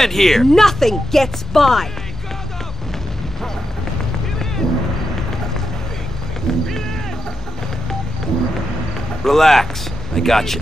just here. Nothing gets by. Relax. I got you.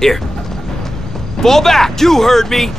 Here. Fall back! You heard me!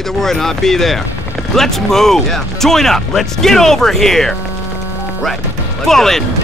Say the word and I'll be there. Let's move! Yeah. Join up! Let's get over here! Right. Let's Fall go. in!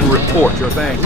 And report. Sure thing.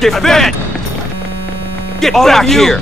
Defend! Get All back here!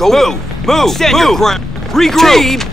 Go! Move! Move! Stand your move. ground! Regroup!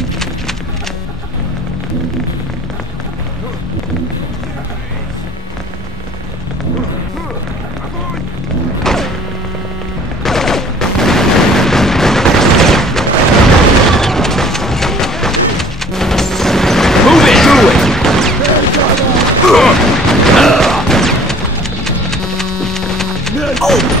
It!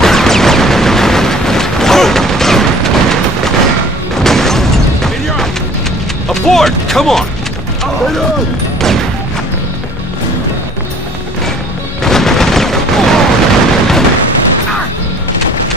Do it! Aboard! Come on!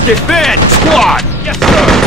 Defend! Squad! Yes, sir!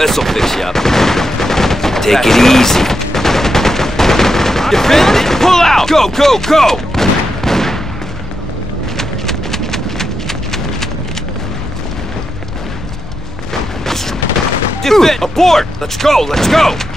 This'll fix you up. Take it easy. Defend it. Pull out. Go, go, go. Defend. Abort. Let's go. Let's go.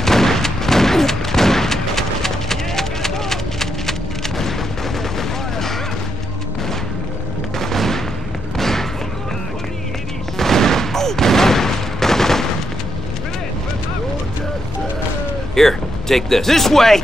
Here, take this. This way!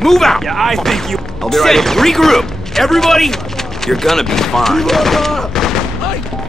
Move out! Yeah, I think you... I'll be right Stay, Regroup! Everybody! You're gonna be fine.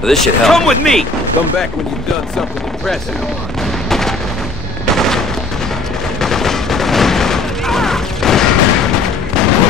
This should help. Come with me! Come back when you've done something impressive.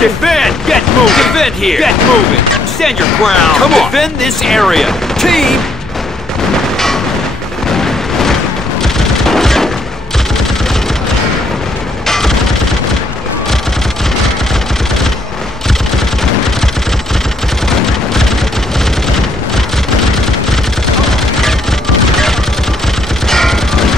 Defend! Get moving! Defend here! Get moving! Stand your ground! Come on! Defend this area! Team!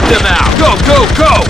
Wipe them out! Go, go, go!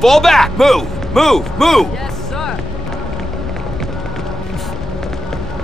Fall back! Move! Move! Move! Yes, sir.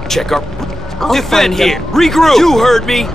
Check our... I'll Defend here! Regroup! You heard me!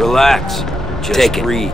Relax. Just Take breathe.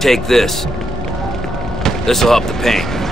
Take this. This'll help the pain.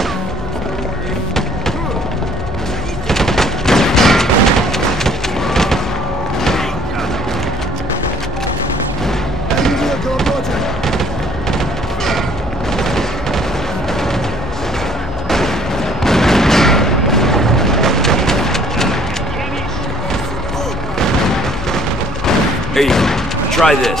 Here you go. Try this.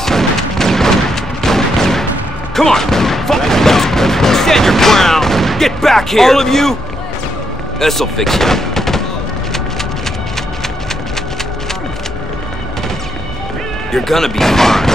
Come on! Fu- Stand your ground! Get back here! All of you! This'll fix you. You're gonna be fine.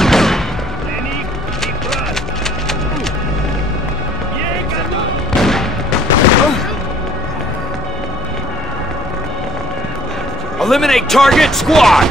Eliminate target squad!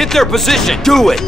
Hit their position. Do it.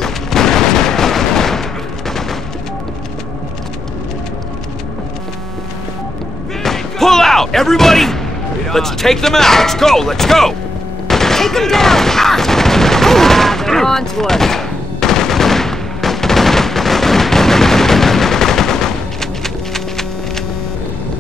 Pull out, everybody. Let's take them out. Let's go. Let's go. Take them down. Ah, they're on to us.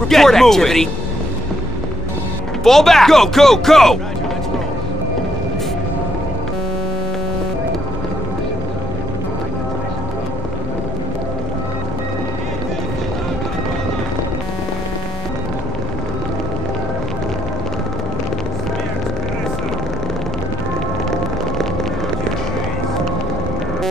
Report activity. Fall back. Go, go, go.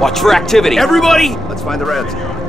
Watch for activity. Everybody, Let's find the Reds.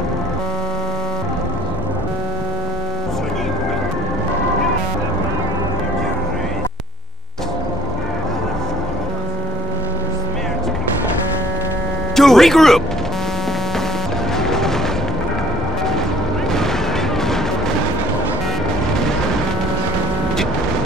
Regroup.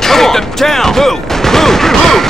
Take them down. Move, move, move.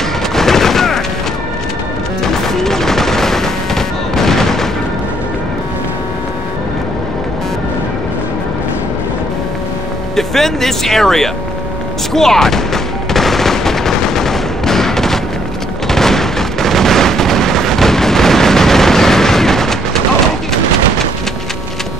Defend this area. Squad!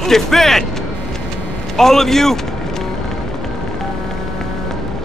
Defend! All of you,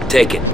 take it.